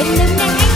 Belum yang